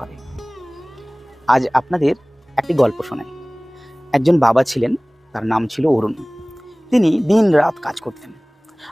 করে আজ আপনাদের একটি গল্প শোনাই। একজন বাবা ছিলেন, তার নাম ছিল অরুণ। তিনি দিন রাত কাজ করতেন।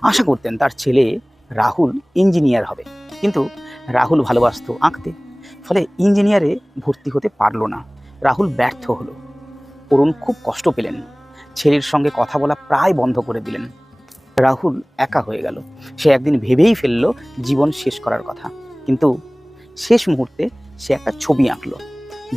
আশা করতেন তার ছেলে রাহুল ইঞ্জিনিয়ার হবে। কিন্তু রাহুল ভালোবাসতো আঁকতে। ফলে ইঞ্জিনিয়ারে ভর্তি হতে পারল না। রাহুল ব্যর্থ হলো। অরুণ খুব কষ্ট পেলেন। ছেলের সঙ্গে কথা বলা প্রায় বন্ধ করে দিলেন। রাহুল একা হয়ে গেল। সে একদিন ভেবেই ফেলল, জীবন শেষ করার কথা। কিন্তু শেষ মুহূর্তে সে একটা ছবি আঁকলো,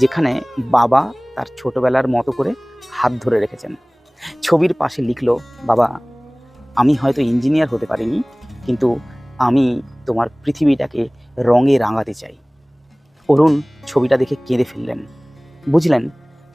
যেখানে বাবা তার ছোটবেলার মতো করে হাত ধরে রেখেছেন। ছবির পাশে লিখলো, বাবা, আমি হয়তো ইঞ্জিনিয়ার হতে পারিনি, কিন্তু আমি তোমার পৃথিবীটাকে রঙে রাঙাতে চাই। অরুণ ছবিটা দেখে কেঁদে ফেললেন। বুঝলেন,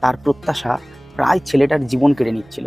তার প্রত্যাশা প্রায় ছেলেটার জীবন কেড়ে নিচ্ছিল।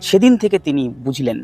সেদিন থেকে তিনি বুঝলেন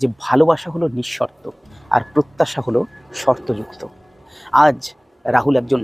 যে ভালোবাসা হলো নিঃশর্ত, আর প্রত্যাশা হলো শর্তযুক্ত। আজ রাহুল একজন